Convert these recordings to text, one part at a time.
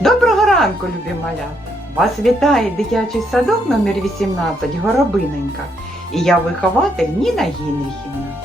Доброго ранку, любі малята! Вас вітає дитячий садок номер 18 Горобиненька і я вихователь Ніна Гінріхівна.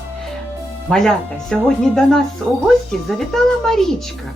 Малята, сьогодні до нас у гості завітала Марічка.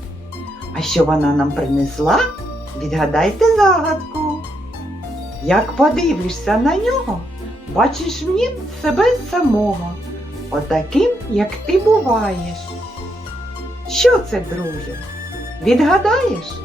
А що вона нам принесла? Відгадайте загадку. Як подивишся на нього, бачиш в нім себе самого, отаким, як ти буваєш. Що це, друже? Відгадаєш?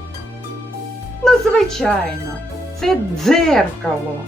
Ну, звичайно, це дзеркало.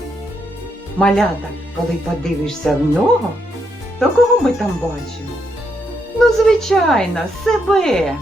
Малята, коли подивишся в нього, то кого ми там бачимо? Ну, звичайно, себе.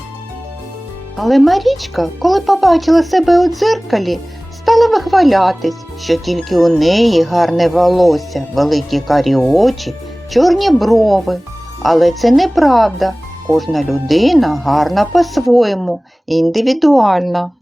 Але Марічка, коли побачила себе у дзеркалі, стала вихвалятись, що тільки у неї гарне волосся, великі карі очі, чорні брови. Але це неправда. Кожна людина гарна по-своєму, індивідуальна.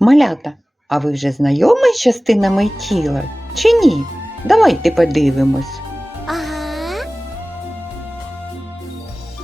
Малята, а ви вже знайомі з частинами тіла чи ні? Давайте подивимось. Ага.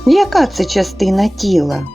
Яка це частина тіла?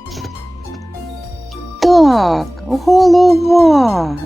Так, голова.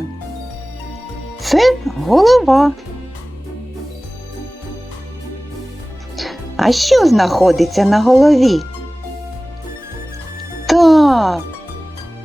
Це голова. А що знаходиться на голові? Так,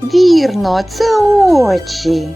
вірно, це очі.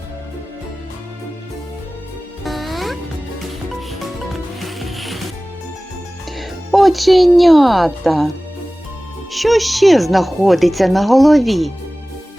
Оченята. Що ще знаходиться на голові?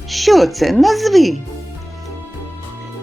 Що це? Назви.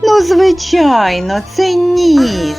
Ну, звичайно, це ніс.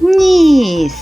Ніс.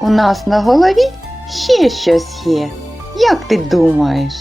У нас на голові ще щось є. Як ти думаєш?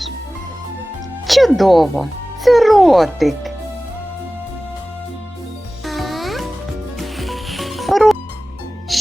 Чудово! Це ротик.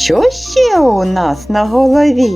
Що ще у нас на голові?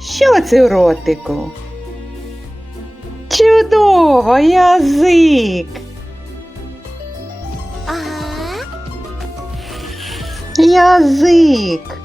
Що це ротику? Чудово, язик. Язик.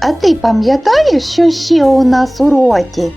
А ти пам'ятаєш, що ще у нас у роті?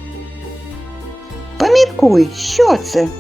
Поміркуй, що це?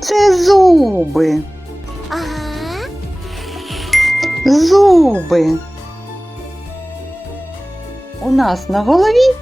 Це зуби. Ага. Зуби. У нас на голові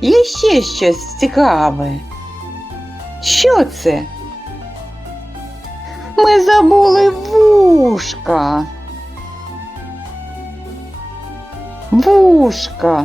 є ще щось цікаве. Що це? Ми забули вушка. Вушка.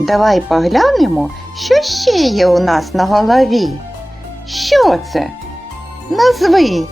Давай поглянемо, що ще є у нас на голові. Що це? Назви.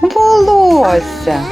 Волосся.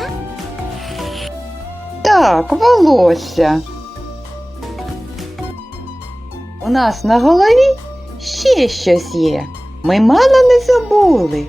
Так, волосся. У нас на голові ще щось є. Ми мало не забули.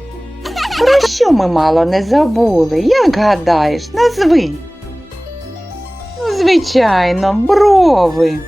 Про що ми мало не забули? Як гадаєш, назви? Ну, звичайно, брови.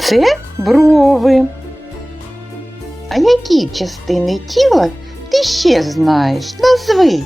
Це брови. А які частини тіла ти ще знаєш? Назви.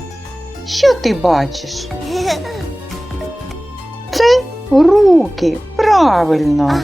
Що ти бачиш? Це руки. Правильно.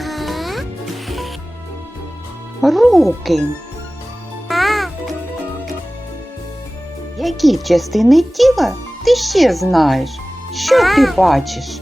Руки. А. Які частини тіла ти ще знаєш? Що ти бачиш?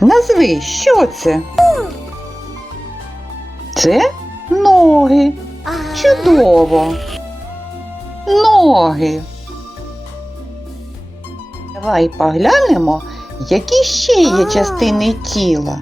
Назви, що це? Це ноги. Чудово. Ноги. Давай поглянемо, які ще є частини тіла.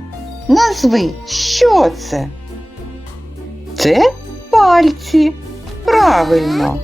Назви, що це? Це пальці. Правильно.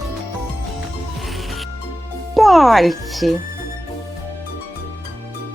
Пальці.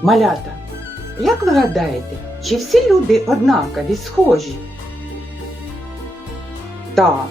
Малята, як ви гадаєте, чи всі люди однакові схожі? Так,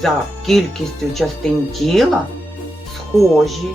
за кількістю частин тіла схожі.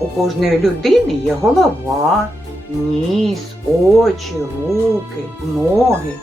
У кожної людини є голова, ніс, очі, руки, ноги,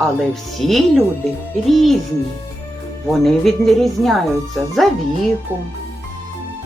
але всі люди різні. Вони відрізняються за віком,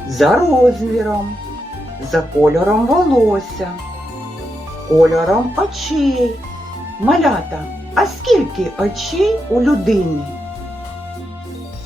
за розміром, за кольором волосся, кольором очей. Малята, а скільки очей у людини?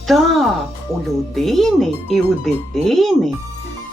Так, у людини і у дитини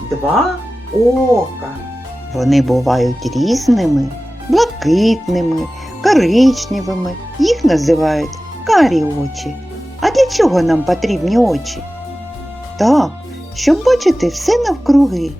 два ока. Вони бувають різними, блакитними, коричневими. Їх називають карі очі. А для чого нам потрібні очі? Так, щоб бачити все навкруги,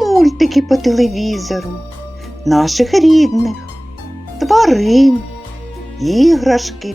мультики по телевізору, наших рідних, тварин, іграшки,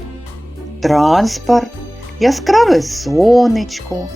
транспорт, яскраве сонечко.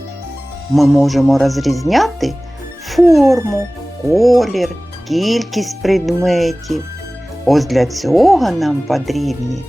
Ми можемо розрізняти форму, колір, кількість предметів. Ось для цього нам потрібні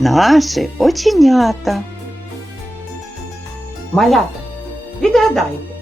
наші оченята. Малята, відгадайте,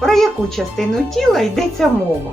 про яку частину тіла йдеться мова?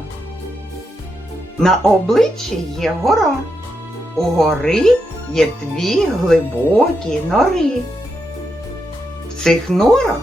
На обличчі є гора. У гори є дві глибокі нори. В цих норах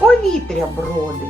повітря бродить.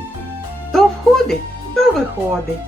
То входить, то виходить.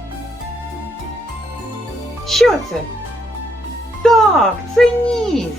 Що це? Так, це ніс.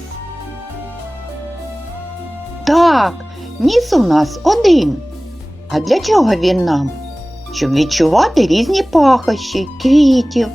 Так, ніс у нас один. А для чого він нам? Щоб відчувати різні пахощі, квітів,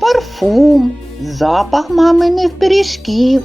парфум, запах маминих пиріжків,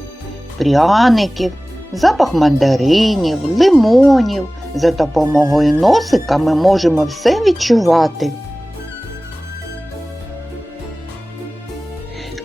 пряників, запах мандаринів, лимонів. За допомогою носика ми можемо все відчувати.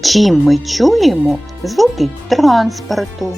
Чим ми чуємо звуки транспорту,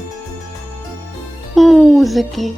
музики,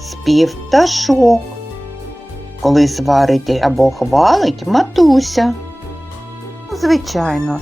спів пташок, коли сварить або хвалить матуся. Звичайно,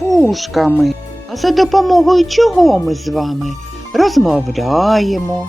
вушками. А за допомогою чого ми з вами розмовляємо,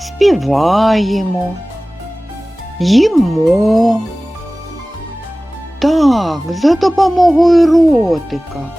співаємо, їмо. Так, за допомогою ротика,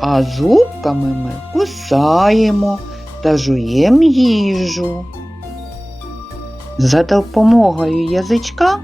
а зубками ми кусаємо та жуємо їжу. За допомогою язичка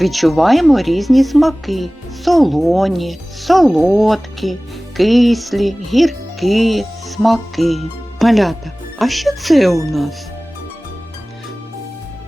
відчуваємо різні смаки солоні, солодкі, кислі, гіркі смаки. Малята, а що це у нас?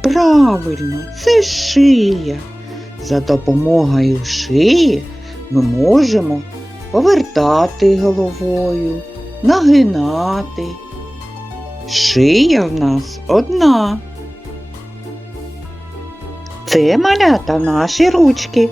Правильно, це шия. За допомогою шиї ми можемо повертати головою, нагинати. Шия в нас одна. Це малята наші ручки.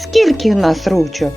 Скільки в нас ручок?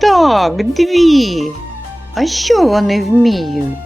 Так, дві. А що вони вміють?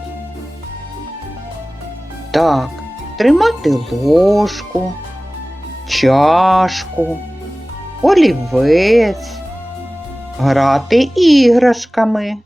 Так, тримати ложку, чашку, олівець, грати іграшками,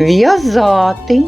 в'язати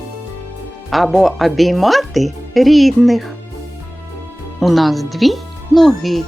або обіймати рідних. У нас дві ноги.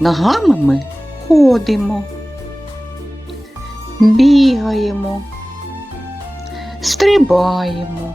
Ногами ми ходимо, бігаємо, стрибаємо,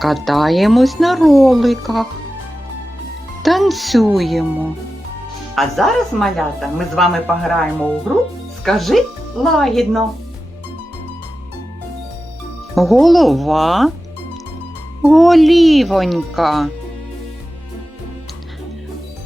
катаємось на роликах, танцюємо. А зараз, малята, ми з вами пограємо у гру Скажи лагідно. Голова, голівонька,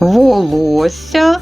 волосся,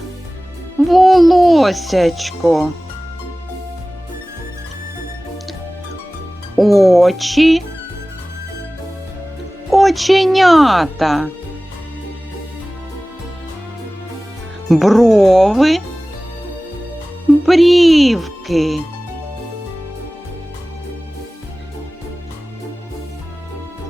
волосячко, очі, оченята, брови, брівки.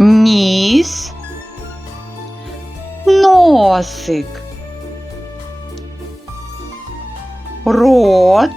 ніс, носик, рот,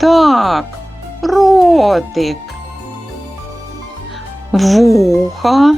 так, ротик, вуха,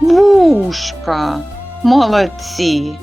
вушка, молодці,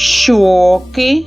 Щоки,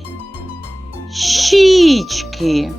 щічки.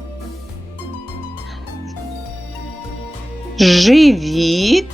живіт,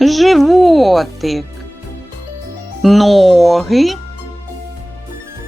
животик, ноги,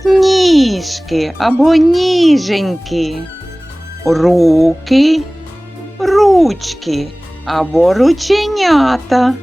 ніжки або ніженьки, руки, ручки або рученята.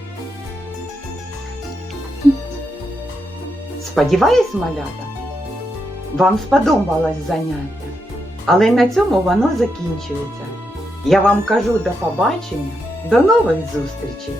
Сподіваюсь, малята, вам сподобалось заняття, але на цьому воно закінчується. Я вам кажу до побачення, до нових зустрічей!